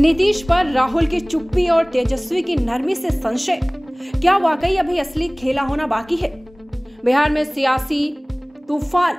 नीतीश पर राहुल की चुप्पी और तेजस्वी की नरमी से संशय। क्या वाकई अभी असली खेला होना बाकी है? बिहार में सियासी, तूफ़ान,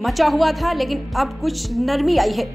मचा हुआ था, लेकिन अब कुछ नरमी आई है।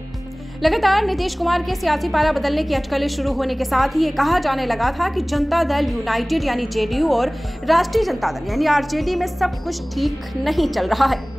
लगातार नीतीश कुमार के सियासी पारा बदलने की अटकलें शुरू होने के साथ ही ये कहा जाने लगा था कि जनता दल यूनाइटेड यानी जेडीयू और राष्ट्रीय जनता दल यानी आरजेडी में सब कुछ ठीक नहीं चल रहा है।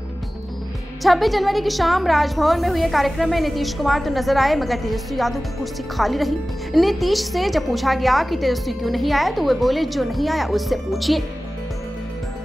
26 जनवरी की शाम राजभवन में हुए कार्यक्रम में नीतीश कुमार तो नज़र आए, मगर तेजस्वी यादव की कुर्सी खाली रही। नीतीश से जब पूछा गया कि तेजस्वी क्यों नहीं आया तो वे बोले, जो नहीं आया, उससे पूछिए।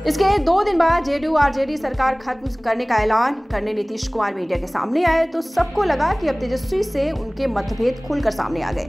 इसके दो दिन बाद जेडीयू, आरजेडी सरकार खत्म करने का ऐलान करने नीतीश कुमार मीडिया के सामने आए तो सबको लगा कि अब तेजस्वी से उनके मतभेद खुलकर सामने आ गए।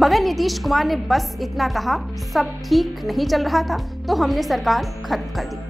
मगर नीतीश कुमार ने बस इतना कहा, सब ठीक नहीं चल रहा था तो हमने सरकार खत्म कर दी।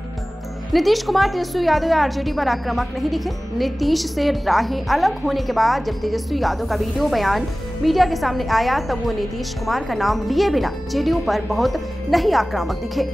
नीतीश कुमार, तेजस्वी यादव या आरजेडी पर आक्रामक नहीं दिखे। नीतीश से राहें अलग होने के बाद जब तेजस्वी यादव का वीडियो बयान मीडिया के सामने आया, तब वो नीतीश कुमार का नाम लिए बिना जेडीयू पर बहुत नहीं आक्रामक दिखे।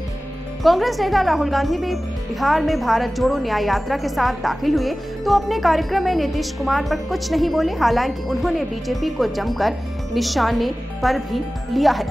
कांग्रेस नेता राहुल गांधी भी बिहार में भारत जोड़ो न्याय यात्रा के साथ दाखिल हुए तो अपने कार्यक्रम में नीतीश कुमार पर कुछ नहीं बोले। हालाँकि उन्होंने बीजेपी को जमकर निशाने पर भी लिया है।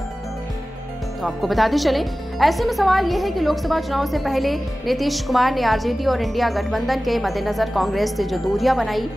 तो आपको बताते चले। ऐसे में सवाल यह है कि लोकसभा चुनाव से पहले नीतीश कुमार ने आरजेडी और इंडिया गठबंधन के मद्देनजर कांग्रेस से जो दूरियाँ बनाई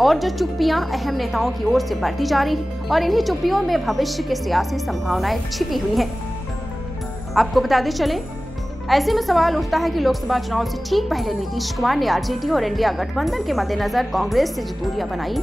और जो चुप्पियाँ अहम नेताओं की ओर से बढ़ती जा रही और इन्हीं चुप्पियों में भविष्य की सियासी संभावनाएँ छिपी हुई हैं। आपको बताते चले। ऐसे में सवाल उठता है कि लोकसभा चुनाव से ठीक पहले नीतीश कुमार ने आरजेडी और इंडिया गठबंधन के मद्देनजर कांग्रेस से जो दूरियाँ बनाई,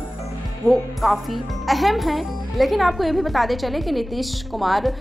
वो काफ़ी अहम है। लेकिन आपको ये भी बताते चले, कि नीतीश कुमार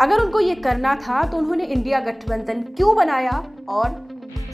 अगर उनको ये करना था तो उन्होंने इंडिया गठबंधन क्यों बनाया और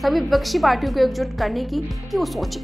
सभी विपक्षी पार्टियों को एकजुट करने की क्यों सोची?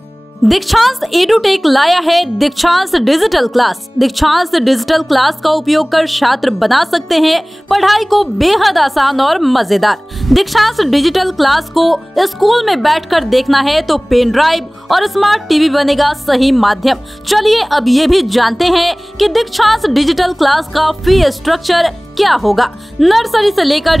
दीक्षांत एडुटेक लाया है। Dikshant digital class. Dikshant digital class का उपयोग कर छात्र बना सकते हैं। पढ़ाई को बेहद आसान और मज़ेदार। दीक्षांत डिजिटल क्लास को स्कूल में बैठकर देखना है तो पेन ड्राइव और स्मार्ट टीवी बनेगा सही माध्यम। चलिए अब ये भी जानते हैं कि दीक्षांत डिजिटल क्लास का फ़ी स्ट्रक्चर क्या होगा। नर्सरी से लेकर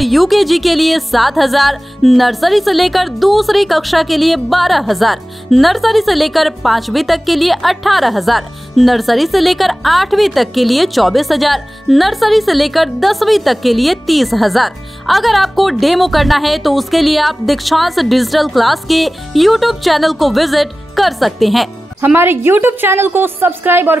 यूकेजी के लिए सात हज़ार, नर्सरी से लेकर दूसरी कक्षा के लिए बारह हज़ार, नर्सरी से लेकर पाँचवी तक के लिए अठारह हज़ार, नर्सरी से लेकर आठवीं तक के लिए चौबीस हज़ार, नर्सरी से लेकर दसवीं तक के लिए तीस हज़ार। अगर आपको डेमो करना है तो उसके लिए आप दीक्षांत डिजिटल क्लास के यूट्यूब चैनल को विज़िट कर सकते हैं। हमारे यूट्यूब चैनल को सब्सक्राइब और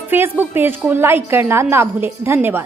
फेसबुक पेज को लाइक करना ना भूले। धन्यवाद।